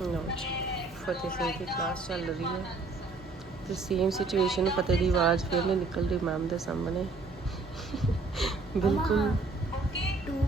ਲਓ ਫਤਿਹ ਸਿੰਘ ਦੀ ਕਲਾਸ ਚੱਲ ਰਹੀ ਹੈ। ਤੇ ਸੇਮ ਸਿਚੁਏਸ਼ਨ ਫਤਿਹ ਦੀ ਆਵਾਜ਼ ਫਿਰ ਨਹੀਂ ਨਿਕਲ ਮੈਮ ਦੇ ਸਾਹਮਣੇ। ਬਿਲਕੁਲ। 2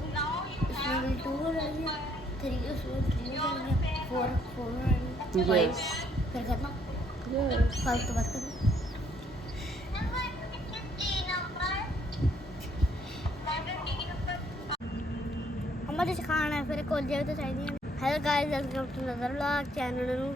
ਖਾਣਾ ਫਿਰ ਕੋਲ ਜਾਵੇ ਤਾਂ ਚਾਹੀਦੀਆਂ ਨੇ hello guys welcome to another vlog ਨੂੰ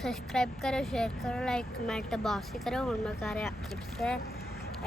ਸਬਸਕ੍ਰਾਈਬ ਕਰੋ ਸ਼ੇਅਰ ਕਰੋ ਲਾਈਕ ਕਮੈਂਟ ਬਾਕਸ ਕਰੋ। ਹੁਣ ਮੈਂ ਕਰ ਰਿਹਾ ਚਿਪਸ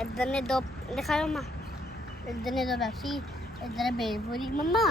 ਇੱਧਰ ਨੇ ਦੋ ਦਿਖਾਓ ਮਾ ਇੱਧਰ ਨੇ ਦੋ ਪੈਪਸੀ ਇੱਧਰ ਹੈ ਬੇਲਪੂਰੀ। ਮੰਮਾ,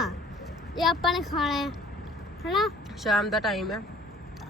ਇਹ ਆਪਾਂ ਨੇ ਖਾਣਾ ਹੈ, ਹਨਾ? ਸ਼ਾਮ ਦਾ ਟਾਈਮ ਹੈ।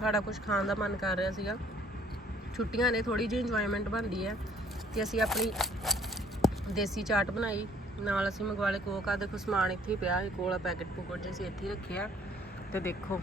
ਸਾਡਾ ਕੁਝ ਖਾਣ ਦਾ ਮਨ ਕਰ ਰਿਹਾ ਸੀਗਾ। ਛੁੱਟੀਆਂ ਨੇ ਥੋੜੀ ਜਿਹੀ ਇੰਜੋਇਮੈਂਟ ਬਣਦੀ ਹੈ ਤੇ ਅਸੀਂ ਆਪਣੀ ਦੇਸੀ ਚਾਟ ਬਣਾਈ। ਨਾਲ ਅਸੀਂ ਮੰਗਵਾ ਲਏ ਕੋਕ ਦੇਖੋ ਸਮਾਨ ਇੱਥੇ ਹੀ ਪਿਆ। ਇਹ ਕੋਲਾ ਪੈਕਟ ਪੁਕਟ ਜਿਹੇ ਅਸੀਂ ਇੱਥੇ ਹੀ ਰੱਖਿਆ ਤੇ ਦੇਖੋ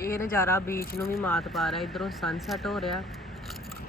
ਇਹ ਨਜ਼ਾਰਾ ਬੀਚ ਨੂੰ ਵੀ ਮਾਤ ਪਾ ਰਿਹਾ ਇਧਰੋਂ ਸਨਸੈਟ ਹੋ ਰਿਹਾ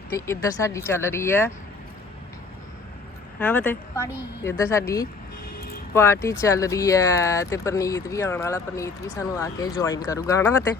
ਤੇ ਇੱਧਰ ਸਾਡੀ ਚੱਲ ਰਹੀ ਹੈ। ਹਾਂ ਬਤੇ ਪਾੜੀ ਇੱਧਰ ਸਾਡੀ ਪਾਰਟੀ ਚੱਲ ਰਹੀ ਹੈ ਤੇ ਪ੍ਰਨੀਤ ਵੀ ਆਉਣ ਵਾਲਾ ਪ੍ਰਨੀਤ ਵੀ ਸਾਨੂੰ ਆ ਕੇ ਜੁਆਇਨ ਕਰੂਗਾ ਹਨਾ ਫਤੇ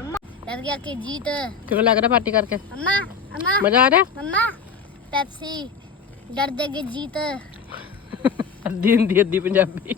ਅੰਮਾ ਡਰ ਗਿਆ ਕਿ ਜੀਤ। ਕਿਵੇਂ ਲੱਗ ਰਿਹਾ ਪਾਰਟੀ ਕਰਕੇ? ਅੰਮਾ ਅੰਮਾ। ਮਜ਼ਾ ਆ ਰਿਹਾ? ਮੰਮਾ ਪੈਪਸੀ ਡਰ ਦੇਗੇ ਜੀਤ। ਅੱਧੀ ਹਿੰਦੀ ਅੱਧੀ ਪੰਜਾਬੀ।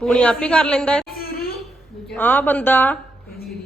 ਪੂਣੀ ਆਪ ਹੀ ਕਰ ਲੈਂਦਾ ਆ ਬੰਦਾ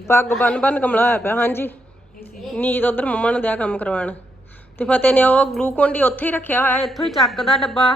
ਪੱਗ ਬੰਨ ਬੰਨ ਕਮਲਾ ਹੋਇਆ ਪਿਆ ਹਾਂਜੀ। ਨੀਤ ਉਧਰ ਮੰਮਾ ਨੂੰ ਦਿਆ ਕੰਮ ਕਰਵਾਉਣ। ਤੇ ਫਤਿਹ ਨੇ ਉਹ ਗਲੂਕੋਨ ਡੀ ਉੱਥੇ ਹੀ ਰੱਖਿਆ ਹੋਇਆ ਇੱਥੋਂ ਹੀ ਚੱਕਦਾ ਡੱਬਾ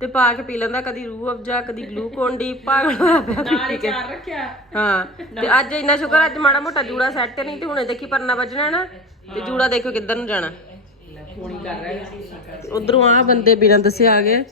ਤੇ ਪਾ ਕੇ ਪੀ ਲੈਂਦਾ ਕਦੀ ਰੂਹ ਅਫਜਾ ਕਦੀ ਗਲੂਕੋਨ ਡੀ ਪਾਗਲ ਹੋਇਆ ਪਿਆ। ਪੀ ਕੇ ਰੱਖਿਆ। ਹਾਂ ਤੇ ਅੱਜ ਇੰਨਾ ਸ਼ੁਕਰ ਅੱਜ ਮਾੜਾ ਮੋਟਾ ਜੂੜਾ ਸੈੱਟ ਨਹੀਂ ਤੇ ਹੁਣੇ ਦੇਖੀ ਪਰਨਾ ਵੱਜਣਾ ਨਾ ਤੇ ਜੂੜਾ ਦੇਖੋ ਕਿੱਧਰ ਨੂੰ ਜਾਣਾ। ਉਧਰੋਂ ਆ ਬੰਦੇ ਬਿਨਾਂ ਦੱਸੇ ਆ ਗਏ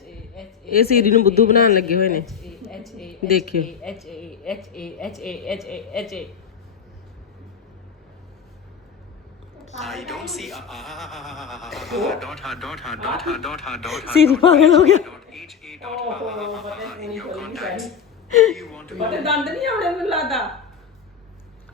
ਇਹ ਸੀਰੀ ਨੂੰ ਬੁੱਧੂ ਬਣਾਉਣ ਲੱਗੇ ਹੋਏ ਨੇ। ਦੇਖਿਓ I don't see. Ah, ah, ah, ah, ah, ah, ah, dot ha dot ha dot ha dot ha ha h a dot ha ha ha ha ha in your contacts. You want to ਦੰਦ ਨਹੀਂ ਆਉਣੇ ਮੈਨੂੰ ਲੱਗਦਾ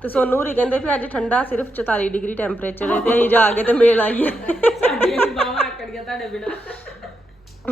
ਤੇ ਸੋਨੂ ਹੋਰੀ ਕਹਿੰਦੇ ਵੀ ਅੱਜ ਠੰਡਾ ਸਿਰਫ 44 ਡਿਗਰੀ ਟੈਂਪਰੇਚਰ ਹੈ ਤੇ ਅਸੀਂ ਜਾ ਕੇ ਤੇ ਮੇਲ ਆਈਏ ਸਾਡੀਆਂ ਬਾਹਾਂ ਆਕੜੀਆਂ ਤੁਹਾਡੇ ਬਿਨਾ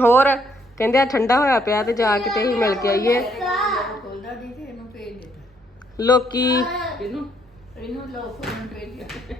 ਹੋਰ ਕਹਿੰਦੇ ਆ ਠੰਡਾ ਹੋਇਆ ਪਿਆ ਤੇ ਜਾ ਕੇ ਤੇ ਅਸੀਂ ਮਿਲ ਕੇ ਆਈਏ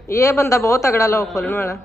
ਇਹ ਬੰਦਾ ਬਹੁਤ ਤਗੜਾ ਲੋਕ ਖੋਲਣ ਵਾਲਾ।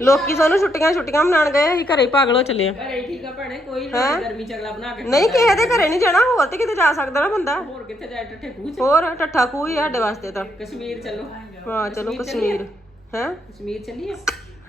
ਲੋਕੀ ਸਾਨੂੰ ਛੁੱਟੀਆਂ ਛੁੱਟੀਆਂ ਮਨਾਣ ਗਏ ਅਸੀਂ ਘਰੇ ਹੀ ਪਾਗਲੋ ਚੱਲੇ ਆ। ਘਰੇ ਠੀਕ ਆ ਭੈਣੇ ਕੋਈ ਲੋੜ ਗਰਮੀ ਚ ਬਣਾ ਕੇ ਨਹੀਂ ਕਿਸੇ ਦੇ ਘਰੇ ਨਹੀਂ ਜਾਣਾ ਹੋਰ ਤੇ ਕਿਤੇ ਜਾ ਸਕਦਾ ਨਾ ਬੰਦਾ। ਹੋਰ ਕਿੱਥੇ ਜਾਏ ਟੱਠੇ ਖੂਚ ਹੋਰ ਠੱਠਾ ਖੂਹ ਹੀ ਸਾਡੇ ਵਾਸਤੇ ਤਾਂ। ਕਸ਼ਮੀਰ ਚੱਲੋ। ਹਾਂ ਚਲੋ ਕਸ਼ਮੀਰ ਹੈ? ਕਸ਼ਮੀਰ ਚੱਲੀਏ?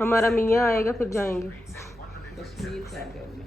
ਹਮਾਰਾ ਮੀਆਂ ਆਏਗਾ ਫਿਰ ਜਾਏਂਗੇ। ਕਸ਼ਮੀਰ ਚੱਲ ਗਏ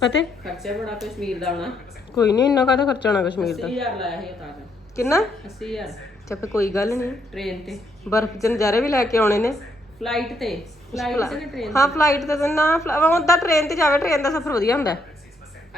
ਫਤਿਹ ਖਰਚਾ ਬੜਾ ਕਸ਼ਮੀਰ ਦਾ ਆਉਣਾ ਕੋਈ ਨਹੀਂ ਇੰਨਾ ਕਾਹਦਾ ਖਰਚਾ ਹੋਣਾ ਕਸ਼ਮੀਰ ਦਾ? 80000 ਲਾਇਆ ਸੀ ਤਾਂ ਕਿੰਨਾ? 80000 ਚੱਪ ਕੋਈ ਗੱਲ ਨਹੀਂ ਟ੍ਰੇਨ ਤੇ। ਬਰਫ਼ ਚ ਨਜ਼ਾਰੇ ਵੀ ਲੈ ਕੇ ਆਉਣੇ ਨੇ। ਫਲਾਈਟ ਤੇ। ਫਲਾਈਟ ਤੇ ਟ੍ਰੇਨ ਹਾਂ ਫਲਾਈਟ ਤੇ ਨਾ ਉਹਦਾ ਟ੍ਰੇਨ ਤੇ ਜਾਵੇ ਟ੍ਰੇਨ ਦਾ ਸਫ਼ਰ ਵਧੀਆ ਹੁੰਦਾ।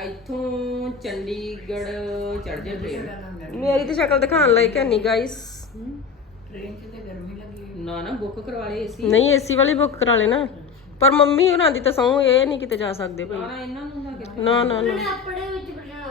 ਇੱਥੋਂ ਚੰਡੀਗੜ੍ਹ ਚੜ ਜਾ ਟ੍ਰੇਨ। ਮੇਰੀ ਤੇ ਸ਼ਕਲ ਦਿਖਾਣ ਲਾਇਕ ਹੈ ਨਹੀਂ ਗਾਇਸ ਟ੍ਰੇਨ 'ਚ ਤੇ ਗਰਮੀ ਲੱਗੀ ਨਾ ਨਾ ਬੁੱਕ ਕਰਵਾ ਲਈ ਏਸੀ। ਨਹੀਂ ਏਸੀ ਵਾਲੀ ਬੁੱਕ ਕਰਾ ਲੈ ਪਰ ਮੰਮੀ ਹੋਰਾਂ ਦੀ ਤਾਂ ਸਹੁੰ ਇਹ ਨਹੀਂ ਕਿਤੇ ਜਾ ਸਕਦੇ ਭਾਈ। ਨਾ ਇਹਨਾਂ ਨੂੰ ਨਾ ਕਿਤੇ ਨਾ ਨਾ ਨਾ। ਆਪਣੇ ਵਿੱਚ ਬਣਾ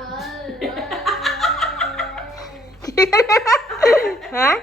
ਹੈ?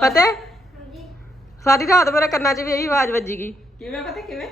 ਪਤਾ ਸਾਰੀ ਰਾਤ ਮੇਰੇ ਕੰਨਾਂ 'ਚ ਵੀ ਇਹੀ ਆਵਾਜ਼ ਵੱਜੀ ਗਈ। ਕਿਵੇਂ ਪਤਾ ਕਿਵੇਂ?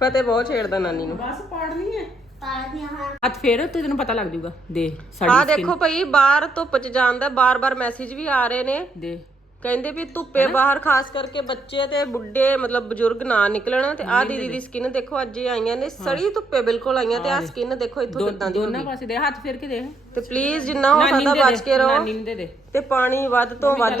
ਫਤਿਹ ਬਹੁਤ ਛੇੜਦਾ ਨਾਨੀ ਨੂੰ। ਬਸ ਪਾੜਨੀ ਹੈ। ਤਾਲੀਆਂ ਹਾਂ ਅੱਜ ਫੇਰ ਤੇ ਤੈਨੂੰ ਪਤਾ ਲੱਗ ਜੂਗਾ ਦੇ ਆ ਦੇਖੋ ਭਈ ਬਾਹਰ ਧੁੱਪ 'ਚ ਜਾਂਦਾ ਬਾਰ-ਬਾਰ ਮੈਸੇਜ ਵੀ ਆ ਰਹੇ ਨੇ। ਦੇ ਕਹਿੰਦੇ ਵੀ ਧੁੱਪੇ ਬਾਹਰ ਖਾਸ ਕਰਕੇ ਬੱਚੇ ਤੇ ਬੁੱਢੇ ਮਤਲਬ ਬਜ਼ੁਰਗ ਨਾ ਨਿਕਲਣ ਤੇ ਆ ਦੀਦੀ ਦੀ ਸਕਿਨ ਦੇਖੋ ਅੱਜ ਹੀ ਆਈਆਂ ਨੇ ਸੜੀ ਧੁੱਪੇ ਬਿਲਕੁਲ ਆਈਆਂ ਤੇ ਆ ਸਕਿਨ ਦੇਖੋ ਇੱਥੋਂ ਕਿੱਦਾਂ ਦੀ ਹੋ ਦੋਨਾਂ ਪਾਸੇ ਦੇ ਹੱਥ ਫੇਰ ਕੇ ਦੇ। ਤੇ ਪਲੀਜ਼ ਜਿੰਨਾ ਹੋ ਸਕਦਾ ਦੇ ਬਚ ਕੇ ਰਹੋ। ਨੂੰ ਦੇ ਦੇ। ਤੇ ਪਾਣੀ ਵੱਧ ਤੋਂ ਵੱਧ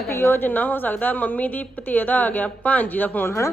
ਪੀਓ ਜਿੰਨਾ ਹੋ ਸਕਦਾ ਮੰਮੀ ਦੀ ਪਤੀਏ ਆ ਗਿਆ ਭਾਂਜੀ ਦਾ ਫੋਨ ਹਨਾ?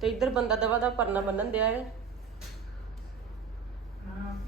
ਤੇ ਇੱਧਰ ਬੰਦਾ ਦਵਾ ਦਾ ਪਰਨਾ ਬੰਨਣ ਦਿਆ ਹੈ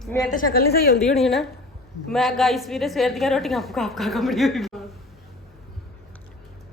ਮੈਂ ਤਾਂ ਸ਼ਕਲ ਨਹੀਂ ਸਹੀ ਆਉਂਦੀ ਹੋਣੀ ਹੈ ਨਾ ਮੈਂ ਗਾਈਸ ਵੀਰੇ ਸਵੇਰ ਦੀਆਂ ਰੋਟੀਆਂ ਪਕਾ ਪਕਾ ਕੰਬੜੀ ਹੋਈ।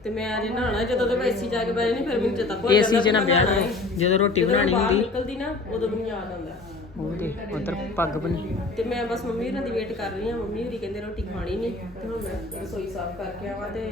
ਤੇ ਮੈਂ ਅਜੇ ਨਹਾਣਾ ਜਦੋਂ ਤੇ ਏਸੀ ਜਾ ਕੇ ਬੈਠੇ ਨਹੀਂ ਫਿਰ ਮੈਨੂੰ ਚੇਤਾ ਭੁੱਲ ਏਸੀ 'ਚ ਨਾ ਬਹਿਣਾ ਜਦੋਂ ਰੋਟੀ ਬਣਾਣੀ ਬਾਹਰ ਨਿਕਲਦੀ ਨਾ ਉਦੋਂ ਮੈਨੂੰ ਯਾਦ ਆਉਂਦਾ। ਉਹ ਦੇ ਉਧਰ ਪੱਗ ਬਣੀ। ਤੇ ਮੈਂ ਬਸ ਮੰਮੀ ਹੋਰਾਂ ਦੀ ਵੇਟ ਕਰ ਰਹੀ ਹਾਂ ਮੰਮੀ ਹੋਰੀ ਕਹਿੰਦੇ ਰੋਟੀ ਖਾਣੀ ਨਹੀਂ। ਤੇ ਹੁਣ ਮੈਂ ਰਸੋਈ ਸਾਫ਼ ਕਰਕੇ ਆਵਾਂ ਤੇ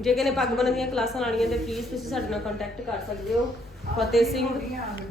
ਜੇ ਕਿਨੇ ਪੱਗ ਬਣਨ ਦੀਆਂ ਕਲਾਸਾਂ ਲਾਣੀਆਂ ਤੇ ਪਲੀਜ਼ ਤੁਸੀਂ ਸਾਡੇ ਨਾਲ ਕੰਟੈਕਟ ਕਰ ਸਕਦੇ ਹੋ। ਫਤਿਹ ਸਿੰਘ।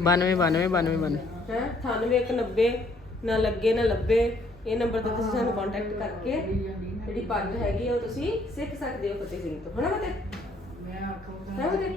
92 92 92 92 ਹੈ? 9890 ਨਾ ਲੱਗੇ ਨਾ ਲੱਭੇ। ਇਹ ਨੰਬਰ ਤੇ ਤੁਸੀਂ ਸਾਨੂੰ ਕੰਟੈਕਟ ਕਰਕੇ ਜਿਹੜੀ ਪੱਗ ਹੈਗੀ ਆ ਉਹ ਤੁਸੀਂ ਸਿੱਖ ਸਕਦੇ ਹੋ ਫਤਿਹ ਸਿੰਘ ਤੋਂ। ਹਨਾ ਫਤਿਹ? ਮੈਂ ਆਖਾਂ ਫਤਿਹ?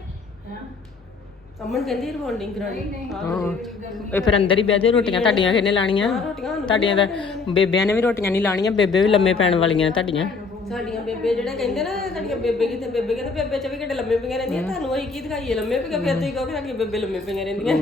ਅਮਨ ਕਹਿੰਦੀ ਰਿਬੌਂਡਿੰਗ ਕਰਾਣੀ ਹਾਂ ਇਹ ਫਿਰ ਅੰਦਰ ਹੀ ਬਹਿ ਜਾਓ ਰੋਟੀਆਂ ਤੁਹਾਡੀਆਂ ਕਿਹਨੇ ਲਾਣੀਆਂ ਰੋਟੀਆਂ ਤੁਹਾਡੀਆਂ ਤਾਂ ਬੇਬਿਆਂ ਨੇ ਵੀ ਰੋਟੀਆਂ ਨਹੀਂ ਲਾਣੀਆਂ ਬੇਬੇ ਵੀ ਲੰਮੇ ਪੈਣ ਵਾਲੀਆਂ ਨੇ ਤੁਹਾਡੀਆਂ। ਸਾਡੀਆਂ ਬੇਬੇ ਜਿਹੜੇ ਕਹਿੰਦੇ ਨਾ ਸਾਡੀਆਂ ਬੇਬੇ ਕਿਤੇ ਬੇਬੇ ਕਹਿੰਦੇ ਬੇਬੇ 24 ਘੰਟੇ ਲੰਮੇ ਪਈਆਂ ਰਹਿੰਦੀਆਂ ਤੁਹਾਨੂੰ ਅਸੀਂ ਕੀ ਦਿਖਾਈਏ ਲੰਮੇ ਪਈਆਂ ਫਿਰ ਤੁਸੀਂ ਕਹੋਗੇ ਸਾਡੀਆਂ ਬੇਬੇ ਲੰਮੇ ਪਈਆਂ ਰਹਿੰਦੀਆਂ।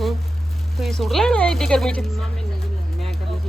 ਹੂੰ। ਤੁਸੀਂ ਸੂਟ ਲੈਣਾ ਹੈ ਏਡੀ ਗਰਮੀ 'ਚ?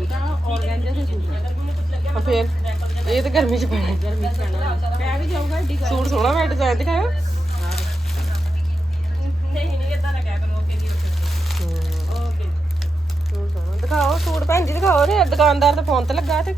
ਮੈਂ ਕਰਨੀ ਸੀ ਦੇ ਸੂਟ ਆ ਫਿਰ, ਇਹ ਤਾਂ ਗਰਮੀ 'ਚ ਪੈਣਾ ਗਰਮੀ ਚ ਪੈਣਾ ਪੈ ਵੀ ਜਾਊਗਾ ਏਡੀ ਸੂਟ ਸੋਹਣਾ ਮੈਂ ਡਿਜ਼ਾਈਨ ਦਿਖਾਇਆ? ਨਹੀਂ ਨਹੀਂ ਇਦਾਂ ਨਾ ਕਹਿ ਕਰੋ ਓਕੇ ਜੀ ਓਕੇ ਸੂਟ ਸੋਹਣਾ। ਦਿਖਾਓ ਸੂਟ ਭੈਣ ਜੀ, ਦਿਖਾਓ ਰੇ ਦੁਕਾਨਦਾਰ ਤੇ ਫੋਨ ਤੇ ਲੱਗਾ ਤੇ।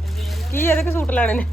ਕੀ ਇਹਦੇ ਕੋ ਸੂਟ ਲੈਣੇ ਨੇ?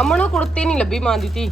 ਅਮਨ ਉਹ ਕੁੜਤੀ ਨਹੀਂ ਲੱਭੀ ਮਾਂ ਦੀ ਧੀ।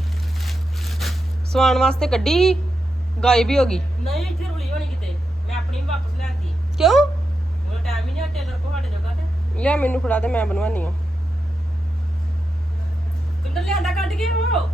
ਸਵਾਣ ਵਾਸਤੇ ਕੱਢੀ, ਗਾਇਬ ਹੀ ਹੋ ਗਈ। ਨਹੀਂ, ਇੱਥੇ ਰੁਲੀ ਹੋਣੀ ਕਿਤੇ ਮੈਂ ਆਪਣੀ ਵੀ ਵਾਪਸ ਲੈਂਦੀ ਕਿਉਂ ਉਹ ਟਾਈਮ ਹੀ ਨਹੀਂ ਟੇਲਰ ਕੋ ਸਾਡੇ ਜਗ੍ਹਾ ਤੇ ਲਿਆ ਮੈਨੂੰ ਫੜਾ ਤੇ ਮੈਂ ਬਣਵਾਨੀ ਆ। ਕਿੰਦਰ ਲਿਆਂਦਾ ਕੱਢ ਕੇ ਉਹ?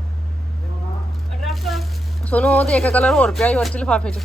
ਐਡਰੈਸ ਸੋਨੂੰ ਉਹ ਤੇ ਇੱਕ ਕਲਰ ਹੋਰ ਪਿਆ ਸੀ ਹੋਰ ਚ ਲਿਫਾਫੇ ਚ।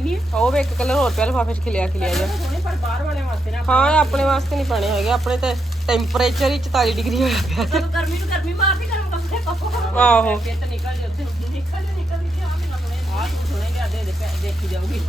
ਕੀ ਹੈ ਉਹ ਵੀ ਇੱਕ ਕਲਰ ਹੋਰ ਪਿਆ ਲਿਫਾਫੇ ਚ ਖਿਲਿਆ ਖਿਲਿਆ ਜਾ ਸੋਹਣੇ ਪਰ ਬਾਹਰ ਵਾਲੇ ਵਾਸਤੇ ਨਾ ਹਾਂ ਆਪਣੇ ਵਾਸਤੇ ਨਹੀਂ ਪਾਣੇ ਹੈਗੇ ਆਪਣੇ ਤੇ ਟੈਂਪਰੇਚਰ ਹੀ 44 ਡਿਗਰੀ ਹੋਇਆ ਪਿਆ। ਜਦੋਂ ਗਰਮੀ ਨੂੰ ਗਰਮੀ ਮਾਰਦੀ ਗਰਮ ਕੱਪੜੇ ਪਾਓ ਆਹੋ ਫਿਰ ਤਾਂ ਨਿਕਲ ਜੇ ਉੱਥੇ ਨਿਕਲ ਜੇ ਨਿਕਲ ਜੇ ਆ ਮੈਨੂੰ ਸੁਣੇ ਆ ਤੂੰ ਸੁਣੇਗਾ ਦੇ ਦੇ ਦੇਖੀ ਜਾਊਗੀ।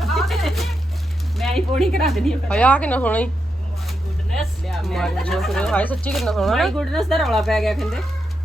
ਮੈਂ ਹੀ ਪੋੜੀ ਕਰਾ ਦੇਣੀ ਹੈ ਹਾਏ ਆ ਕਿੰਨਾ ਸੋਹਣਾ ਹੀ ਮਾਈ ਗੁੱਡਨੈਸ ਲਿਆ ਮੈਂ। ਮਾਈ ਗੁੱਡਨੈਸ ਹਾਏ ਸੱਚੀ ਕਿੰਨਾ ਸੋਹਣਾ ਨਾ। ਮਾਈ ਗੁੱਡਨੈਸ ਦਾ ਰੌਲਾ ਪੈ ਗਿਆ ਕਹਿੰਦੇ।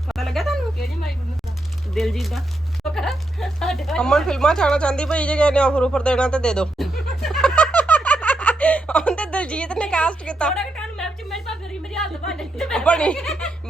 ਪਤਾ ਲੱਗਾ ਤੁਹਾਨੂੰ? ਕਿਹੜੀ ਮਾਈ ਗੁੱਡਨੈਸ ਦਾ? ਦਿਲਜੀਤ ਦਾ। ਅਮਨ ਫਿਲਮਾਂ ਚ ਆਉਣਾ ਚਾਹੁੰਦੀ ਭਈ ਜੇ ਨੇ ਆਫਰ ਉਫਰ ਦੇਣਾ ਤੇ ਦੇ ਦਿਓ ਉਹਨੇ ਦਲਜੀਤ ਨੇ ਕਾਸਟ ਕੀਤਾ। ਥੋੜਾ ਟਾਈਮ ਮੈਂ ਚ ਮੈਂ ਤਾਂ ਮੇਰੀ ਮੇਰੀ ਹਾਲਤ ਬਣ ਤੇ ਮੈਂ ਬਣੀ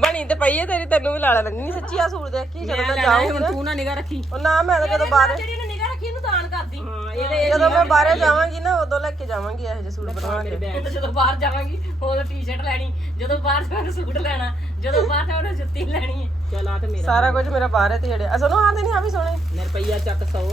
ਬਣੀ ਤੇ ਪਈ ਹੈ ਤੇਰੀ ਤੈਨੂੰ ਵੀ ਲਾਲਾ ਲੱਗਣੀ ਸੱਚੀ ਆ ਸੂਟ ਦੇਖ ਕੀ ਜਦੋਂ ਮੈਂ ਹੁਣ ਨਾ। ਤੂੰ ਨਾ ਨਿਗਾ ਰੱਖੀ। ਉਹ ਨਾ ਮੈਂ ਤਾਂ ਜਦੋਂ ਬਾਹਰ ਜਿਹੜੀ ਰੱਖੀ ਇਹਨੂੰ ਦਾਨ ਕਰਦੀ? ਹਾਂ ਇਹਦੇ ਜਦੋਂ ਮੈਂ ਬਾਹਰ ਜਾਵਾਂਗੀ ਨਾ ਉਦੋਂ ਲੈ ਕੇ ਜਾਵਾਂਗੀ ਇਹੋ ਜਿਹੇ ਸੂਟ ਬਣਵਾ ਕੇ। ਬੈਗ ਜਦੋਂ ਬਾਹਰ ਜਾਵਾਂਗੀ ਉਦੋਂ ਟੀ-ਸ਼ਰਟ ਲੈਣੀ ਜਦੋਂ ਬਾਹਰ ਜਾਵਾਂਗੇ ਸੂਟ ਲੈਣਾ ਜਦੋਂ ਬਾਹਰ ਜਾਵਾਂਗੇ ਜੁੱਤੀ ਲੈਣੀ ਹੈ। ਚਲ ਆ ਤੇ ਮੇਰਾ ਸਾਰਾ ਕੁਝ ਮੇਰਾ ਬਾਹਰ ਹੈ ਤੇ ਜਿਹੜੇ ਅਸਲ ਨੂੰ ਆਦੇ ਨਹੀਂ ਆ ਵੀ ਸੋਹਣੇ। ਮੇਰੇ ਰੁਪਈਆ ਚੱਕ 100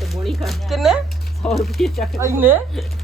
ਤੇ ਬੋਣੀ ਕਰ। ਕਿੰਨੇ? 100 ਰੁਪਏ ਚੱਕ ਇੰਨੇ?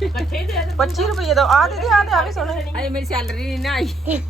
ਇਕੱਠੇ ਦੇ 25 ਰੁਪਏ ਦਾ। ਆ ਦੇ ਆ ਤੇ ਆ ਵੀ ਸੋਹਣੇ। ਅਜੇ ਮੇਰੀ ਸੈਲਰੀ ਨਹੀਂ ਨਾ ਆਈ।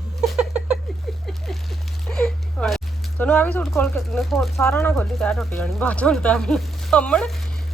ਤੁਹਾਨੂੰ ਆ ਵੀ ਸੂਟ ਖੋਲ ਕੇ ਸਾਰਾ ਨਾ ਖੋਲੀ ਤੈ ਟੁੱਟ ਜਾਣੀ ਬਾਅਦ ਚੋਂ ਤਾਂ ਅਮਨ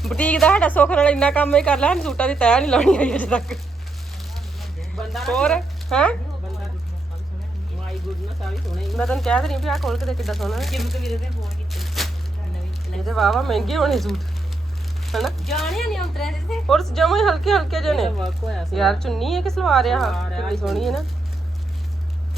ਬੁਟੀਕ ਦਾ ਸਾਡਾ ਸੁੱਖ ਨਾਲ ਇੰਨਾ ਕੰਮ ਹੀ ਕਰ ਲਿਆ ਸੂਟਾਂ ਦੀ ਤੈਅ ਨਹੀਂ ਲਾਉਣੀ ਆਈ ਅਜੇ ਤੱਕ। ਹੋਰ ਹੈ? ਮਾਈ ਗੁੱਡਨੈਸ ਆ ਵੀ ਸੋਹਣੇ ਮੈਂ ਤੈਨੂੰ ਕਹਿ ਤੇ ਨਹੀਂ ਵੀ ਆ ਖੋਲ ਕੇ ਦੇ ਕਿੱਦਾਂ ਸੋਹਣਾ। ਕਿੰਨੇ ਤੇ ਵੀਰੇ ਦੇ ਫੋਨ ਕੀਤੇ? ਇਹਦੇ ਵਾਵਾ ਮਹਿੰਗੇ ਹੋਣੇ ਸੂਟ ਹਨਾ? ਜਾਣਿਆ ਨਹੀਂ ਹੋਰ ਜਮਾ ਹੀ ਹਲਕੇ ਹਲਕੇ ਜਿਹੇ ਨੇ। ਵਰਕ ਹੋਇਆ ਸੀ ਯਾਰ ਚੁੰਨੀ ਹੈ ਕਿ ਸਲਵਾਰ ਆ ਆਹ? ਕਿੰਨੀ ਸੋਹਣੀ ਹੈ ਨਾ।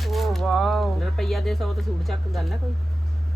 ਓ ਵਾਓ। ਰੁਪਈਆ ਦੇ 100 ਤੇ ਸੂਟ ਚੱਕ ਗੱਲ ਹੈ ਕੋਈ।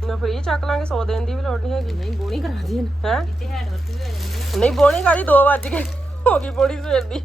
ਮੈਂ ਫ੍ਰੀ ਚੱਕ ਲਾਂਗੇ 100 ਦੇਣ ਦੀ ਵੀ ਲੋੜ ਨਹੀਂ ਹੈਗੀ। ਨਹੀਂ ਬੋਣੀ ਕਰਾ ਦੀ ਨਾ। ਹੈ? ਤੇ ਹੈਂਡ ਵਰਕ ਵੀ ਹੋ ਜਾਂਦੀ ਨਹੀਂ ਬੋਣੀ ਕਾਦੀ 2 ਵੱਜ ਗਏ ਹੋ ਗਈ ਬੋਣੀ ਸਵੇਰ ਦੀ।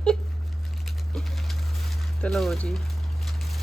ਚਲੋ ਜੀ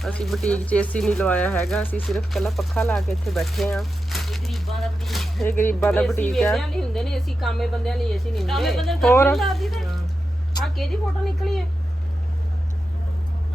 ਅਸੀਂ ਬੁਟੀਕ 'ਚ ਏਸੀ ਨਹੀਂ ਲਵਾਇਆ ਹੈਗਾ ਅਸੀਂ ਸਿਰਫ ਕੱਲਾ ਪੱਖਾ ਲਾ ਕੇ ਇੱਥੇ ਬੈਠੇ ਆ ਗਰੀਬਾਂ ਦਾ ਬੁਟੀਕ ਇਹ ਗਰੀਬਾਂ ਦਾ ਬੁਟੀਕ ਆ। ਲਈ ਹੁੰਦੇ ਨੇ ਅਸੀਂ ਕਾਮੇ ਬੰਦਿਆਂ ਲਈ ਅਸੀਂ ਨਹੀਂ ਹੁੰਦੇ। ਹੋਰ? ਆ ਕਿਹਦੀ ਫੋਟੋ ਨਿਕਲੀ ਹੈ?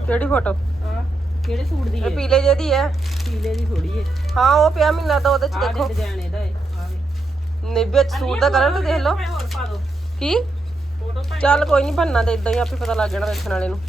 ਕਿਹੜੀ ਫੋਟੋ ਹਾਂ। ਕਿਹੜੇ ਸੂਟ ਦੀ ਇਹ ਹੈ? ਪੀਲੇ ਜਿਹੇ ਦੀ ਹੈ। ਪੀਲੇ ਦੀ ਥੋੜੀ ਹੈ। ਹਾਂ ਉਹ ਪਿਆ ਮਹੀਨਾ ਤਾਂ ਉਹਦੇ 'ਚ ਆਹ ਦੇਖੋ। ਡਿਜ਼ਾਈਨ ਇਹਦਾ ਹੈ ਆ ਵੇ। ਨਿੱਬੇ ਵਿੱਚ ਸੂਟ ਦਾ ਕਲਰ ਤੇ ਦੇਖ ਲਓ। ਮੈਂ ਹੋਰ ਪਾ ਦੋ। ਕੀ? ਫੋਟੋ ਪਾ ਚੱਲ ਕੋਈ ਨਹੀਂ ਬੰਨਾ ਤੇ ਇਦਾਂ ਹੀ ਆਪੇ ਪਤਾ ਲੱਗ ਜਾਣਾ ਦੇਖਣ ਵਾਲੇ ਨੂੰ।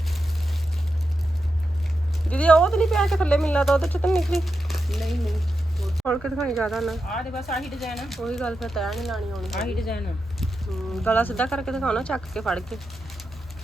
ਦੀਦੀ ਉਹ ਤਾਂ ਨਹੀਂ ਪਿਆ ਕਿ ਥੱਲੇ ਮਿਲਣਾ ਤਾਂ ਉਹਦੇ ਚ ਤਾਂ ਨੀ ਨਿਕਲੀ? ਨਹੀਂ ਨਹੀਂ। ਖੋਲ ਕੇ ਦਿਖਾਈ ਜ਼ਿਆਦਾ ਨਾ। ਆਹ ਦੇ ਬਸ ਆਹੀ ਡਿਜ਼ਾਈਨ ਆ। ਉਹੀ ਗੱਲ ਫਿਰ ਤੈਅ ਨਹੀਂ ਲਾਣੀ ਆਉਣੀ। ਆਹੀ ਡਿਜ਼ਾਈਨ ਆ। ਹਮ, ਗਲਾ ਸਿੱਧਾ ਕਰਕੇ ਦਿਖਾਉਣਾ ਚੱਕ ਕੇ ਫੜ ਕੇ।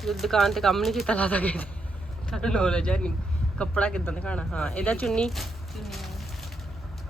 ਜੇ ਦੁਕਾਨ ਤੇ ਕੰਮ ਨਹੀਂ ਕੀਤਾ ਲਾਦਾ ਗਏ ਸਾਨੂੰ ਨੌਲੇਜ ਹੈ ਨਹੀਂ। ਕੱਪੜਾ ਕਿੱਦਾਂ ਦਿਖਾਣਾ ਹਾਂ ਇਹਦਾ ਚੁੰਨੀ।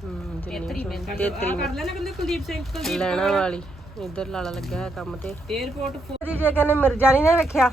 ਹੂੰ ਚੁੰਨੀ ਤੇਤਰੀ ਕਰ ਲੈਣਾ ਕਹਿੰਦੇ ਕੁਲਦੀਪ ਸਿੰਘ ਕੁਲਦੀਪ ਲੈਣਾ ਵਾਲੀ। ਇੱਧਰ ਲਾਲਾ ਲੱਗਾ ਹੈ ਕੰਮ ਤੇ। 에어ਪੋਰਟ ਜੇ ਕਹਿੰਦੇ ਮਿਰਜ਼ਾ ਨਹੀਂ ਨਾ ਵੇਖਿਆ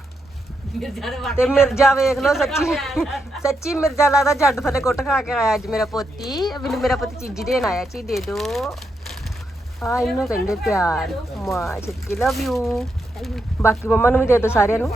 ਤੇ ਮਿਰਜ਼ਾ ਵੇਖ ਲਓ ਸੱਚੀ। ਸੱਚੀ ਮਿਰਜ਼ਾ ਲੱਗਦਾ ਜੱਟ ਥੱਲੇ ਕੁੱਟ ਖਾ ਕੇ ਆਇਆ ਅੱਜ ਮੇਰਾ ਪੋਤੀ। ਮੈਨੂੰ ਮੇਰਾ ਪੋਤੀ ਚੀਜ਼ੀ ਦੇਣ ਆਇਆ ਚੀ ਦੇ ਦੋ। ਆ ਇਹਨੂੰ ਕਹਿੰਦੇ ਪਿਆਰ। ਮਾਂ ਛੱਕੀ ਲਵ ਯੂ ਬਾਕੀ ਮੰਮਾ ਨੂੰ ਵੀ ਦੇ ਦੋ ਸਾਰਿਆਂ ਨੂੰ।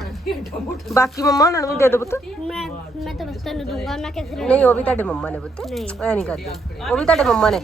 ਬਾਕੀ ਮੰਮਾ ਉਹਨਾਂ ਨੂੰ ਵੀ ਦੇ ਦੋ ਪੁੱਤ। ਮੈਂ ਮੈਂ ਤਾਂ ਬਸ ਤੈਨੂੰ ਦੂੰਗਾ ਮੈਂ ਕਿਸੇ ਨੂੰ ਨਹੀਂ ਉਹ ਵੀ ਤੁਹਾਡੇ ਮੰਮਾ ਨੇ ਪੁੱਤ। ਨਹੀਂ। ਐ ਨਹੀਂ ਕਰਦੇ। ਉਹ ਵੀ ਤੁਹਾਡੇ ਮੰਮਾ ਨੇ।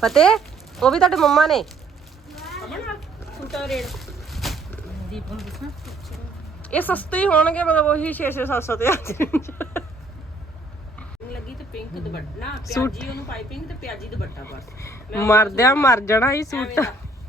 ਫਤਿਹ ਉਹ ਵੀ ਤੁਹਾਡੇ ਮੰਮਾ ਨੇ। ਇਹ ਸਸਤੇ ਹੀ ਹੋਣਗੇ ਮਤਲਬ ਉਹੀ 6 6 700 ਤੇ ਆ ਜਾਣਗੇ। ਲੱਗੀ ਤੇ ਪਿੰਕ ਦੁਪੱਟਾ। ਨਾ ਪਿਆਜੀ ਉਹਨੂੰ ਪਾਈਪਿੰਗ ਤੇ ਪਿਆਜੀ ਦੁਪੱਟਾ ਬਸ। ਮਰਦਿਆਂ ਮਰ ਜਾਣਾ ਹੀ ਸੂਟ। ਦੇ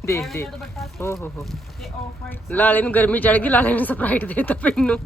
ਦੇ ਦੁਪੱਟਾ ਓ ਹੋ ਹੋ। ਤੇ ਆਫ ਵਾਈਟ ਲਾਲੇ ਨੂੰ ਗਰਮੀ ਚੜ ਗਈ ਲਾਲੇ ਨੇ ਸਪਰਾਈਟ ਦੇਤਾ ਪਿੰਨੂ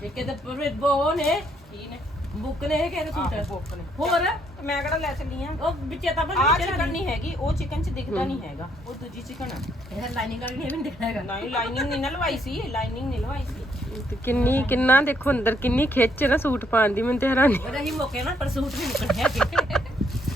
ਦੇਖੇ ਤੇ ਪੂਰੇ ਬੋ ਨੇ ਕੀ ਨੇ? ਬੁੱਕ ਨੇ ਇਹ ਕਿਹਦੇ ਸੂਟ ਬੁੱਕ ਨੇ। ਹੋਰ? ਮੈਂ ਕਿਹੜਾ ਲੈ ਚੱਲੀ ਆ? ਉਹ ਵਿੱਚੇ ਤਾਂ ਆ ਚਿਕਨ ਨਹੀਂ ਹੈਗੀ ਉਹ ਚਿਕਨ ਚ ਦਿਖਦਾ ਨਹੀਂ ਹੈਗਾ। ਉਹ ਦੂਜੀ ਚਿਕਨ ਆ। ਇਹ ਲਾਈਨਿੰਗ ਵਾਲੀ ਨਹੀਂ ਇਹ ਵੀ ਨਹੀਂ ਦਿਖਦਾ ਹੈਗਾ। ਨਹੀਂ ਲਾਈਨਿੰਗ ਨਹੀਂ ਨਾ ਲਵਾਈ ਸੀ ਲਾਈਨਿੰਗ ਨਹੀਂ ਲਵਾਈ ਸੀ। ਤੇ ਕਿੰਨੀ ਕਿੰਨਾ ਦੇਖੋ ਅੰਦਰ ਕਿੰਨੀ ਖਿੱਚ ਹੈ ਨਾ ਸੂਟ ਪਾਉਣ ਦੀ ਮੈਨੂੰ ਤੇ ਹੈਰਾਨੀ। ਉਹਦਾ ਹੀ ਮੌਕੇ ਨਾ ਪਰ ਸੂਟ ਵੀ ਨਿਕਲ ਹੈਗੇ।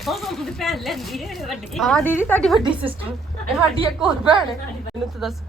ਉਹ ਸੂਟ ਦੀ ਭੈਣ ਲੈਂਦੀ ਹੈ ਵੱਡੀ। ਆ ਦੀਦੀ ਤੁਹਾਡੀ ਵੱਡੀ ਸਿਸਟਰ ਸਾਡੀ ਇੱਕ ਹੋਰ ਭੈਣ ਹੈ ਮੈਨੂੰ ਤਾਂ ਦੱਸ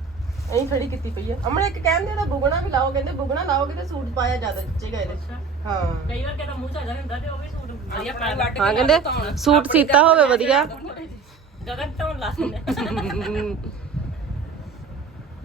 ਐਂ ਖੜੀ ਕੀਤੀ ਪਈ ਆ ਅਮਨ ਇੱਕ ਕਹਿੰਦੇ ਨਾ ਬੁਗਣਾ ਵੀ ਲਾਓ ਕਹਿੰਦੇ ਬੁਗਣਾ ਲਾਓਗੇ ਤੇ ਸੂਟ ਪਾਇਆ ਜ਼ਿਆਦਾ ਜੱਚੇਗਾ ਇਹਦੇ। ਹਾਂ। ਕਈ ਵਾਰ ਕਿਹਦਾ ਮੂੰਹ ਚੱਲਦਾ ਹੁੰਦਾ ਤੇ ਉਹ ਵੀ ਸੂਟ ਵਧੀਆ ਪਾ ਵੱਟ ਹਾਂ ਕਹਿੰਦੇ ਸੂਟ ਸੀਤਾ ਹੋਵੇ ਵਧੀਆ। ਗਗਨ ਢੋਣ ਲਾ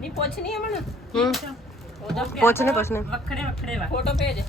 ਨਹੀਂ ਪੁੱਛ ਨਹੀਂ ਅਮਨ? ਹੂੰ। ਉਹਦਾ ਪੁੱਛਨੇ ਪੁੱਛਨੇ। ਵੱਖਰੇ ਵੱਖਰੇ ਵਾ। ਫੋਟੋ ਭੇਜ।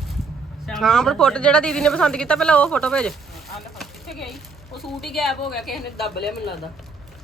ਹਾਂ ਪਰ ਫੋਟੋ ਜਿਹੜਾ ਦੀਦੀ ਨੇ ਪਸੰਦ ਕੀਤਾ ਪਹਿਲਾਂ ਉਹ ਫੋਟੋ ਭੇਜ। ਕਿੱਥੇ ਗਈ? ਉਹ ਸੂਟ ਹੀ ਗਾਇਬ ਹੋ ਗਿਆ ਕਿਸੇ ਨੇ ਦੱਬ ਲਿਆ ਮੈਨੂੰ ਲੱਗਦਾ।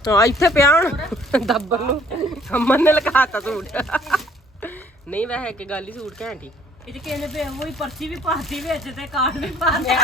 ਹਾਂ ਇੱਥੇ ਪਿਆ ਹੁਣ ਦੱਬਣ ਨੂੰ। ਅਮਨ ਨੇ ਲਗਾਤਾ ਸੂਟ। ਨਹੀਂ ਵੈਸੇ ਇੱਕ ਗੱਲ ਹੀ ਸੂਟ ਘੈਂਟੀ ਇਹ ਕਹਿੰਦੇ ਪਏ ਉਹੀ ਪਰਚੀ ਵੀ ਪਾਤੀ ਵਿੱਚ ਤੇ ਕਾਰਡ ਵੀ ਪਾਤੀ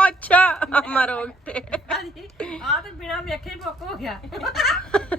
ਅੱਛਾ ਅਮਰ ਹੋ ਗਏ ਆ ਤੇ ਬਿਨਾ ਵੇਖੇ ਹੀ ਬੁੱਕ ਹੋ ਗਿਆ।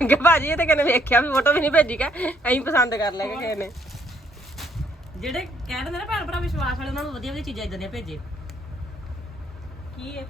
ਕਿ ਭਾਜੀ ਇਹ ਤੇ ਕਹਿੰਦੇ ਵੇਖਿਆ ਵੀ ਫੋਟੋ ਵੀ ਨਹੀਂ ਭੇਜੀ ਕਾ ਐਂ ਪਸੰਦ ਕਰ ਲਿਆ ਕਿਸੇ ਨੇ। ਜਿਹੜੇ ਕਹਿ ਦਿੰਦੇ ਨੇ ਭੈਣ ਭਰਾ ਵਿਸ਼ਵਾਸ ਵਾਲੇ ਉਹਨਾਂ ਨੂੰ ਵਧੀਆ ਵਧੀਆ ਚੀਜ਼ਾਂ ਇਦਾਂ ਦੀਆਂ ਭੇਜੇ। ਕੀ ਹੈ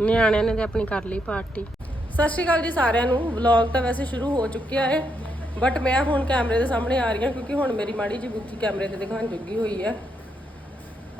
ਨਿਆਣਿਆਂ ਨੇ ਤੇ ਆਪਣੀ ਕਰ ਲਈ ਪਾਰਟੀ। ਸਤਿ ਸ਼੍ਰੀ ਅਕਾਲ ਜੀ ਸਾਰਿਆਂ ਨੂੰ। ਵਲੌਗ ਤਾਂ ਵੈਸੇ ਸ਼ੁਰੂ ਹੋ ਚੁੱਕਿਆ ਹੈ ਬਟ ਮੈਂ ਹੁਣ ਕੈਮਰੇ ਦੇ ਸਾਹਮਣੇ ਆ ਰਹੀ ਹਾਂ ਕਿਉਂਕਿ ਹੁਣ ਮੇਰੀ ਮਾੜੀ ਜੀ ਬੁੱਕੀ ਕੈਮਰੇ ਤੇ ਦਿਖਾਉਣ ਜੋਗੀ ਹੋਈ ਹੈ।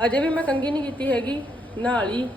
ਅਜੇ ਵੀ ਮੈਂ ਕੰਗੀ ਨਹੀਂ ਕੀਤੀ ਹੈਗੀ। ਨਹਾ ਲਈ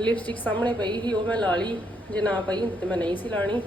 ਲਿਪਸਟਿਕ ਸਾਹਮਣੇ ਪਈ ਸੀ, ਉਹ ਮੈਂ ਲਾ ਲਈ। ਜੇ ਨਾ ਪਈ ਹੁੰਦੀ ਤੇ ਮੈਂ ਨਹੀਂ ਸੀ ਲਾਣੀ।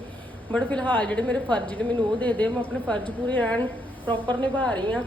ਬਟ ਫਿਲਹਾਲ ਜਿਹੜੇ ਮੇਰੇ ਫਰਜ਼ ਨੇ ਮੈਨੂੰ ਉਹ ਦੇ ਦੇ। ਮੈਂ ਆਪਣੇ ਫਰਜ਼ ਪੂਰੇ ਐਨ ਪ੍ਰੋਪਰ ਨਿਭਾ ਰਹੀ ਹਾਂ।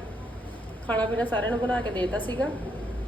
ਖਾਣਾ ਪੀਣਾ ਸਾਰਿਆਂ ਨੂੰ ਬਣਾ ਕੇ ਦੇਤਾ ਸੀਗਾ।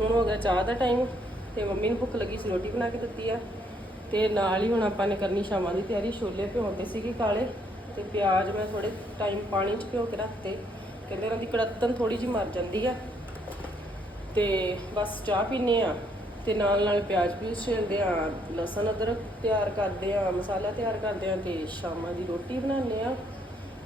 ਹੁਣ ਹੋ ਗਿਆ ਚਾਹ ਦਾ ਟਾਈਮ ਤੇ ਮੰਮੀ ਨੂੰ ਭੁੱਖ ਲੱਗੀ ਸੀ, ਰੋਟੀ ਬਣਾ ਕੇ ਦਿੱਤੀ ਆ। ਤੇ ਨਾਲ ਹੀ ਹੁਣ ਆਪਾਂ ਨੇ ਕਰਨੀ ਸ਼ਾਮਾਂ ਦੀ ਤਿਆਰੀ, ਛੋਲੇ ਭਿਉਂਦੇ ਸੀਗੇ ਕਾਲੇ, ਤੇ ਪਿਆਜ਼ ਮੈਂ ਥੋੜੇ ਟਾਈਮ ਪਾਣੀ 'ਚ ਭਿਓ ਕੇ ਰੱਖਤੇ। ਕਹਿੰਦੇ ਉਹਨਾਂ ਦੀ ਕੜੱਤਨ ਥੋੜੀ ਜਿਹੀ ਮਰ ਜਾਂਦੀ ਆ। ਤੇ ਬਸ ਚਾਹ ਪੀਨੇ ਆ, ਤੇ ਨਾਲ ਨਾਲ ਪਿਆਜ਼ ਵੀ ਛਿਲਦੇ ਆ, ਲਸਣ ਅਦਰਕ ਤਿਆਰ ਕਰਦੇ ਆ, ਮਸਾਲਾ ਤਿਆਰ ਕਰਦੇ ਆ, ਤੇ ਸ਼ਾਮਾਂ ਦੀ ਰੋਟੀ ਬਣਾਉਂਦੇ ਆ।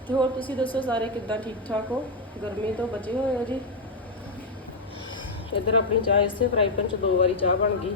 ਤੇ ਹੋਰ ਤੁਸੀਂ ਦੱਸੋ, ਸਾਰੇ ਕਿੱਦਾਂ ਠੀਕ ਠਾਕ ਹੋ? ਗਰਮੀ ਤੋਂ ਬਚੇ ਹੋਏ ਹੋ ਜੀ? ਇੱਧਰ ਆਪਣੀ ਚਾਹ ਇਸੇ ਫਰਾਈ ਪੈਨ ਚ ਦੋ ਵਾਰੀ ਚਾਹ ਬਣ ਗਈ।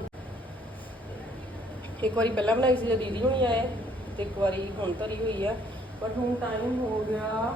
ਇੱਕ ਵਾਰੀ ਪਹਿਲਾਂ ਬਣਾਈ ਸੀ, ਜਦੋਂ ਦੀਦੀ ਹੁਣੀ ਆਏ, ਤੇ ਇੱਕ ਵਾਰੀ ਹੁਣ ਧਰੀ ਹੋਈ ਆ। ਪਰ ਹੁਣ ਟਾਈਮ ਹੋ ਗਿਆ,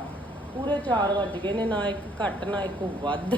ਪੂਰੇ 4 ਵੱਜ ਗਏ ਨੇ, ਨਾ ਇੱਕ ਘੱਟ, ਨਾ ਇੱਕ ਵੱਧ।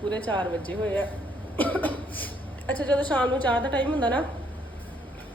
ਪੂਰੇ 4 ਵਜੇ ਹੋਏ ਆ। ਅੱਛਾ, ਜਦੋਂ ਸ਼ਾਮ ਨੂੰ ਚਾਹ ਦਾ ਟਾਈਮ ਹੁੰਦਾ ਨਾ,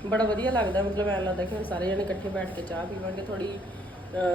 ਬੜਾ ਵਧੀਆ ਲੱਗਦਾ। ਮਤਲਬ ਐਂ ਲੱਗਦਾ ਕਿ ਹੁਣ ਸਾਰੇ ਜਣੇ ਇਕੱਠੇ ਬੈਠ ਕੇ ਚਾਹ ਪੀਵਾਂਗੇ। ਥੋੜੀ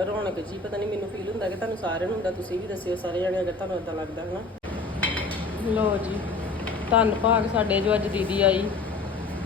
ਰੌਣਕ ਜੀ ਪਤਾ ਨਹੀਂ ਮੈਨੂੰ ਫੀਲ ਹੁੰਦਾ ਕਿ ਤੁਹਾਨੂੰ ਸਾਰਿਆਂ ਨੂੰ ਹੁੰਦਾ, ਤੁਸੀਂ ਵੀ ਦੱਸਿਓ, ਸਾਰੇ ਜਣੇ ਅਗਰ ਤੁਹਾਨੂੰ ਇਦਾਂ ਲੱਗਦਾ ਹੈ ਨਾ ਲੋ ਜੀ ਧੰਨ ਭਾਗ ਸਾਡੇ ਜੋ ਅੱਜ ਦੀਦੀ ਆਈ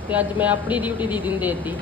ਤੇ ਅੱਜ ਮੈਂ ਆਪਣੀ ਡਿਊਟੀ ਦੀਦੀ ਨੂੰ ਦੇ ਦਿੱਤੀ।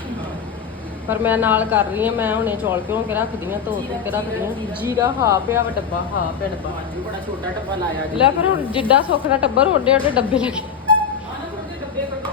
ਪਰ ਮੈਂ ਨਾਲ ਕਰ ਰਹੀ ਹਾਂ ਮੈਂ ਹੁਣੇ ਚੌਲ ਭਿਉਂ ਕੇ ਰੱਖਦੀ ਹਾਂ ਧੋ ਧੋ ਕੇ ਰੱਖਦੀ ਹਾਂ। ਜੀਰਾ ਹਾਂ ਪਿਆ ਵਾ ਡੱਬਾ ਹਾਂ ਪਿਆ ਡੱਬਾ। ਬੜਾ ਛੋਟਾ ਡੱਬਾ ਲਾਇਆ ਲੈ ਫਿਰ ਹੁਣ ਜਿੱਡਾ ਸੁੱਖ ਦਾ ਟੱਬਰ ਓਡੇ ਓਡੇ ਡੱਬੇ ਲੱਗੇ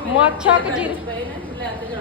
ਮਾਛਾ ਕਜੀਰ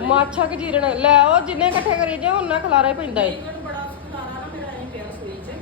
ਮਾਛਾ ਕਜੀਰਣ ਲੈ ਉਹ ਜਿੰਨੇ ਇਕੱਠੇ ਕਰੀ ਜਾ ਉਹਨਾਂ ਖਲਾਰਾ ਹੀ ਪੈਂਦਾ ਏ। ਬੜਾ ਖਲਾਰਾ ਨਾ ਮੇਰਾ ਐਂ ਪਿਆ ਸੂਈ ਚ।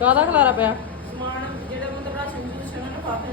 ਕਾਹਦਾ ਖਲਾਰਾ ਪਿਆ? ਸਮਾਨ ਜਿਹੜਾ ਮਤਲਬ ਰਾਸ਼ਨ ਜੂਸ ਨਾ ਲਿਫਾਫੇ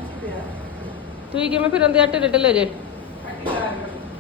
ਤੁਸੀਂ ਕਿਵੇਂ ਫਿਰੰਦੇ ਆ? ਢਿੱਲੇ ਢਿੱਲੇ ਜੇ।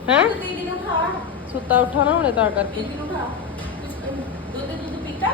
ਹੈ? ਦੀਦੀ ਨੂੰ ਉਠਾ ਸੁੱਤਾ ਉੱਠਾ ਨਾ ਹੁਣੇ ਤਾਂ ਕਰਕੇ। ਦੀਦੀ ਨੂੰ ਉਠਾ ਦੁੱਧ ਦੁੱਧ ਪੀਤਾ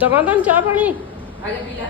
ਦਵਾਂ ਤਾਂ ਚਾਹ ਪਾਣੀ? ਆ ਜਾ ਪੀ ਲੈ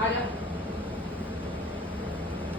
ਆ ਜਾ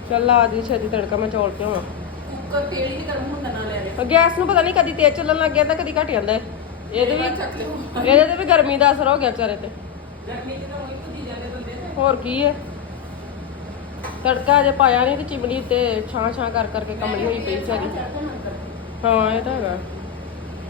ਚੱਲ ਆ ਦੀ ਛੇਤੀ ਤੜਕਾ ਮੈਂ ਚੌਲ ਭਿਉਣਾ ਕੁੱਕਰ ਤੇਲ ਹੀ ਗਰਮ ਹੁੰਦਾ ਨਾ ਲੈ ਲੈ। ਗੈਸ ਨੂੰ ਪਤਾ ਨਹੀਂ ਕਦੀ ਤੇਜ਼ ਚੱਲਣ ਲੱਗ ਜਾਂਦਾ ਕਦੀ ਘਟ ਜਾਂਦਾ। ਇਹਦੇ ਵੀ ਇਹਦੇ ਤੇ ਵੀ ਗਰਮੀ ਦਾ ਅਸਰ ਹੋ ਗਿਆ ਵਿਚਾਰੇ ਤੇ। ਗਰਮੀ ਚ ਤਾਂ ਉਹੀ ਭੁੱਜੀ ਜਾਂਦੇ ਬੰਦੇ ਤੇ। ਹੋਰ ਕੀ ਹੈ? ਤੜਕਾ ਅਜੇ ਪਾਇਆ ਨਹੀਂ ਤੇ ਚਿਮਣੀ ਤੇ ਛਾਂ ਛਾਂ ਕਰ ਕਰਕੇ ਕਮਲੀ ਹੋਈ ਪਈ ਸਾਰੀ ਹਾਂ, ਇਹ ਤਾਂ ਹੈਗਾ।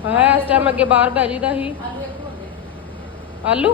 ਹਾਂ, ਇਸ ਟਾਈਮ ਅੱਗੇ ਬਾਹਰ ਬਹਿ ਜੀਦਾ ਸੀ। ਆਲੂ?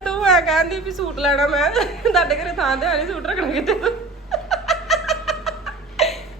ਤੂੰ ਐ ਕਹਿੰਦੀ ਵੀ ਸੂਟ ਲੈਣਾ ਮੈਂ। ਤੁਹਾਡੇ ਘਰੇ ਥਾਂ ਤੇ ਨਹੀਂ ਸੂਟ ਰੱਖਣਾ ਕਿਤੇ। ਤੂੰ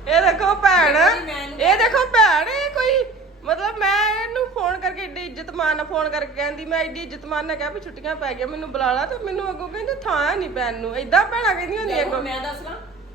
ਇਹ ਦੇਖੋ ਭੈਣ, ਇਹ ਦੇਖੋ ਭੈਣ। ਮਤਲਬ ਮੈਂ ਇਹਨੂੰ ਫੋਨ ਕਰਕੇ ਏਡੀ ਇੱਜ਼ਤ ਮਾਨ ਨਾਲ ਫੋਨ ਕਰਕੇ ਕਹਿੰਦੀ ਮੈਂ ਏਡੀ ਇੱਜ਼ਤ ਮਾਨ ਨਾਲ ਕਿਹਾ ਵੀ ਛੁੱਟੀਆਂ ਪੈ ਗਈਆਂ ਮੈਨੂੰ ਬੁਲਾ ਲਾ ਤੇ ਮੈਨੂੰ ਅੱਗੋਂ ਕਹਿੰਦੇ ਥਾਂ ਨਹੀਂ ਪੈਣ ਨੂੰ। ਏਦਾਂ ਭੈਣਾਂ ਕਹਿੰਦੀਆਂ ਹੁੰਦੀਆਂ ਅੱਗੋਂ ਮੈਂ ਦੱਸ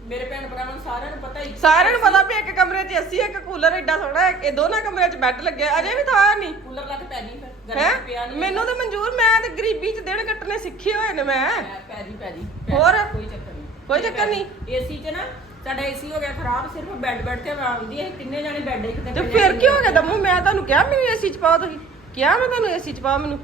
ਮੇਰੇ ਭੈਣ ਭਰਾਵਾਂ ਨੂੰ ਸਾਰਿਆਂ ਨੂੰ ਪਤਾ ਹੀ ਸਾਰਿਆਂ ਨੂੰ ਪਤਾ ਵੀ ਇੱਕ ਕਮਰੇ 'ਚ ਏਸੀ ਇੱਕ ਕੂਲਰ ਏਡਾ ਸੋਹਣਾ ਹੈ ਇਹ ਦੋਨਾਂ ਕਮਰਿਆਂ 'ਚ ਬੈੱਡ ਲੱਗਿਆ ਅਜੇ ਵੀ ਥਾਂ ਨਹੀਂ। ਕੂਲਰ ਲਾ ਕੇ ਪੈ ਜੀ ਫਿਰ ਹੈ? ਗਰਮੀ ਪਿਆ ਨਹੀਂ ਮੈਨੂੰ ਤਾਂ ਮਨਜ਼ੂਰ ਮੈਂ ਤੇ ਗਰੀਬੀ 'ਚ ਦਿਨ ਕੱਟਣੇ ਸਿੱਖੇ ਹੋਏ ਨੇ ਮੈਂ। ਪੈ ਜੀ ਪੈ ਜੀ ਹੋਰ? ਕੋਈ ਚੱਕਰ ਨਹੀਂ ਕੋਈ ਚੱਕਰ ਨਹੀਂ ਏਸੀ ਚ ਨਾ ਸਾਡਾ ਏਸੀ ਹੋ ਗਿਆ ਖਰਾਬ ਸਿਰਫ ਬੈੱਡ ਬੈੱਡ ਤੇ ਆਰਾਮ ਦੀ ਹੈ ਤਿੰਨੇ ਜਾਣੇ ਬੈੱਡ ਇੱਕ ਤੇ ਫਿਰ ਕੀ ਹੋ ਗਿਆ? ਦਮੂ ਮੈਂ ਤੁਹਾਨੂੰ ਕਿਹਾ ਮੈਨੂੰ ਏਸੀ 'ਚ ਪਾਓ ਤੁਸੀਂ। ਕਿਹਾ ਮੈਂ ਤੁਹਾਨੂੰ ਏਸੀ 'ਚ ਪਾਓ ਮੈਨੂੰ।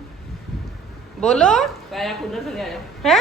ਬੋਲੋ। ਪਾਇਆ ਕੂਲਰ ਥੱਲੇ ਆ ਜਾ। ਹੈ?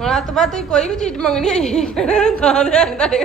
ਹੁਣ ਅੱਜ ਤੋਂ ਬਾਅਦ ਤੁਸੀਂ ਕੋਈ ਵੀ ਚੀਜ਼ ਮੰਗਣੀ ਹੈ ਤਾਂ ਦੇ ਤੁਹਾਡੇ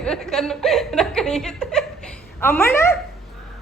ਰੱਖਣੀ ਕਿਤੇ ਅਮਨ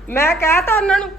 ਮੈਂ ਕਹਤਾ ਉਹਨਾਂ ਨੂੰ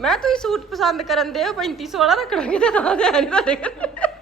ਮੈਂ ਤੁਸੀਂ ਸੂਟ ਪਸੰਦ ਕਰਨ ਦੇ 3500 ਵਾਲਾ ਰੱਖਣਾ ਕਿਤੇ ਤਾਂ ਦੇ ਨਹੀਂ ਤੁਹਾਡੇ ਘਰ।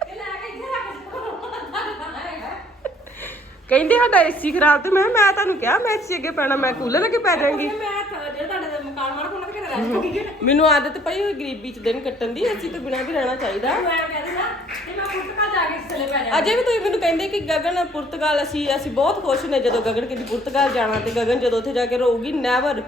ਕਹਿੰਦੇ ਸਾਡਾ ਏਸੀ ਖਰਾਬ ਤੇ ਮੈਂ ਕਿਹਾ ਮੈਂ ਤੁਹਾਨੂੰ ਕਿਹਾ ਮੈਂ ਏਸੀ ਅੱਗੇ ਪੈਣਾ ਮੈਂ ਕੂਲਰ ਅੱਗੇ ਪੈ ਜਾਵਾਂਗੀ ਮੈਂ ਤਾਂ ਜਿਹੜਾ ਤੁਹਾਡੇ ਦੇ ਮਕਾਨ ਮਾਲਕ ਉਹਨਾਂ ਦੇ ਘਰੇ ਰਹਿ ਜਾਊਂਗੀ ਮੈਨੂੰ ਆਦਤ ਪਈ ਹੋਈ ਗਰੀਬੀ ਚ ਦਿਨ ਕੱਟਣ ਦੀ ਏਸੀ ਤੋਂ ਬਿਨਾਂ ਵੀ ਰਹਿਣਾ ਚਾਹੀਦਾ। ਮੈਂ ਕਹਿੰਦੇ ਨਾ ਤੇ ਮੈਂ ਪੁਰਤਗਾਲ ਜਾ ਕੇ ਥੱਲੇ ਪੈ ਜਾ ਅਜੇ ਵੀ ਤੁਸੀਂ ਮੈਨੂੰ ਕਹਿੰਦੇ ਕਿ ਗਗਨ ਪੁਰਤਗਾਲ ਅਸੀਂ ਅਸੀਂ ਬਹੁਤ ਖੁਸ਼ ਨੇ ਜਦੋਂ ਗਗਨ ਕਹਿੰਦੀ ਪੁਰਤਗਾਲ ਜਾਣਾ ਤੇ ਗਗਨ ਜਦੋਂ ਉੱਥੇ ਜਾ ਕੇ ਰਹੂਗੀ ਨੈਵਰ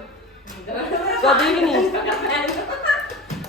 ਕਦੀ ਵੀ ਨਹੀਂ।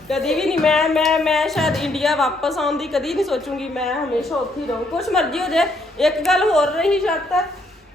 ਕਦੀ ਵੀ ਨਹੀਂ ਮੈਂ ਮੈਂ ਮੈਂ ਸ਼ਾਇਦ ਇੰਡੀਆ ਵਾਪਸ ਆਉਣ ਦੀ ਕਦੀ ਨਹੀਂ ਸੋਚੂੰਗੀ ਮੈਂ ਹਮੇਸ਼ਾ ਉੱਥੇ ਹੀ ਰਹੂੰ। ਕੁਛ ਮਰਜ਼ੀ ਹੋ ਜਾਏ ਇੱਕ ਗੱਲ ਹੋਰ ਰਹੀ ਸ਼ਰਤ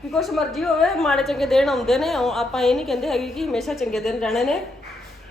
ਕਿ ਕੁਛ ਮਰਜ਼ੀ ਹੋਵੇ ਮਾੜੇ ਚੰਗੇ ਦਿਨ ਆਉਂਦੇ ਨੇ ਉਹ ਆਪਾਂ ਇਹ ਨਹੀਂ ਕਹਿੰਦੇ ਹੈਗੇ ਕਿ ਹਮੇਸ਼ਾ ਚੰਗੇ ਦਿਨ ਰਹਿਣੇ ਨੇ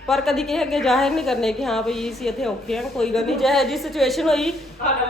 ਪਰ ਕਦੀ ਕਿਸੇ ਅੱਗੇ ਜ਼ਾਹਿਰ ਨਹੀਂ ਕਰਨੇ ਕਿ ਹਾਂ ਭਈ ਅਸੀਂ ਇੱਥੇ ਔਖੇ ਹਾਂ ਕੋਈ ਗੱਲ ਨਹੀਂ ਜਿਹੇ ਜੀ ਸਿਚੁਏਸ਼ਨ ਹੋਈ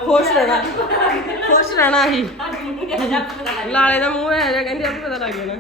ਖੁਸ਼ ਰਹਿਣਾ ਖੁਸ਼ ਰਹਿਣਾ ਹੀ। ਲਾਲੇ ਦਾ ਮੂੰਹ ਹੈ ਜਿਹਾ ਕਹਿੰਦੇ ਆ ਵੀ ਪਤਾ ਲੱਗ ਜਾਣਾ।